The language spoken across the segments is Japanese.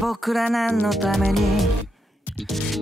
僕ら何のために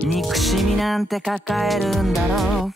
憎しみなんて抱えるんだろ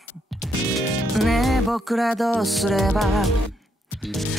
う。ねえ僕らどうすれば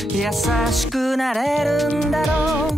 優しくなれるんだろう。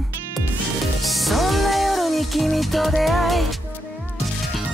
そんな夜に君と出会い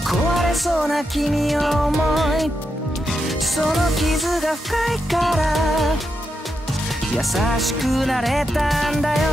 壊れそうな君を思いその傷が深いから優しくなれたんだよ。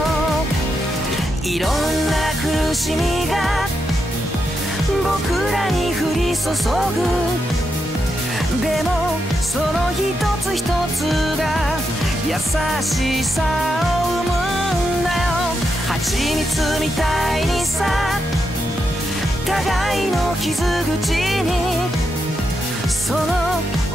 いろんしみが僕らに降り注ぐ。でもその一つ一つが優しさを生むんだよ。蜂蜜みたいに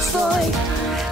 集い。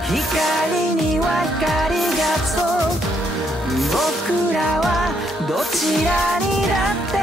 光には光が集う僕らはどちらにだって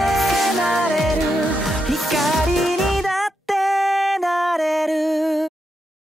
なれる。光